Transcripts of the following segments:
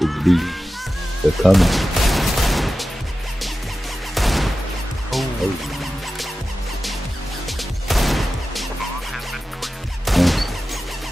Could be. They're coming.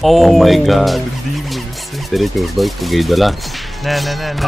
Oh, my God. Dievus. Reikia užbaigti su gaidele. Ne, ne, ne, ne.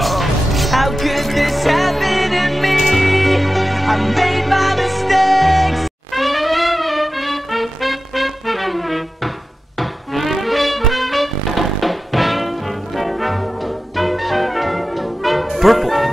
How could this happen to me?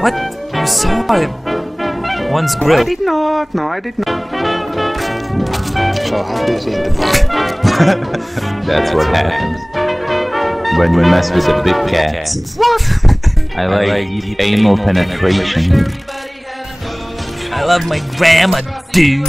What? You saw it. One's I did not. No, I did not. So how do you see the That's what happens. When we mess with the big cats. What? I like deep anal penetration. I love my grandma, dude.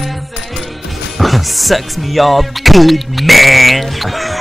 Sucks me off good, man.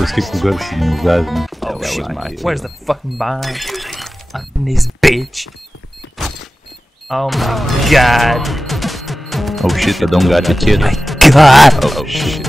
O šūdas kaip ugarsinis dažnai. Oh shit, where's the fucking bomb? Up in this bitch. Oh my god. Oh shit, I don't got the kid. God! Oh shit.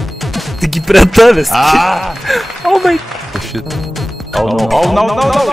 Taigi prie tavęs. Oh my Oh shit. Oh no, oh no, no, no!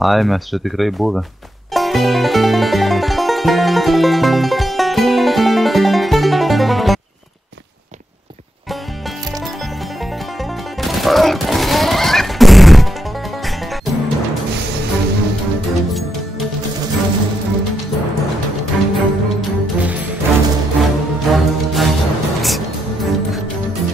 Ai, mes čia tikrai buvę.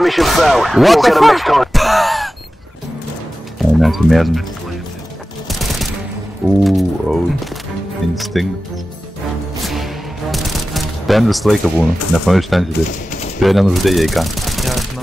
Mission failed. What we'll get 'em next time. Merda. Uh, oh. Instinct. Ten visą laiką būna, nepamiršti ten žiūrėti. Tu jo nenužudai, jei ką. Yeah, no.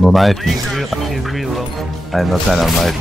Nu, knife. He's real, he's real low. Ai, nu ten, nu, knife.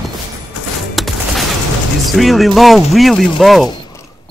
He's really low, really low.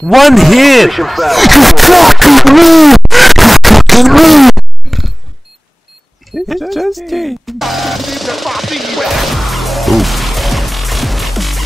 One hit! Mission failed.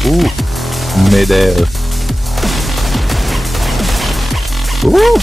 Uh, midair. Ouh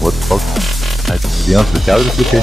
What the fuck I c'est be honest, the challenge is te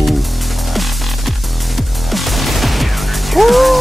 Ouh. Ouh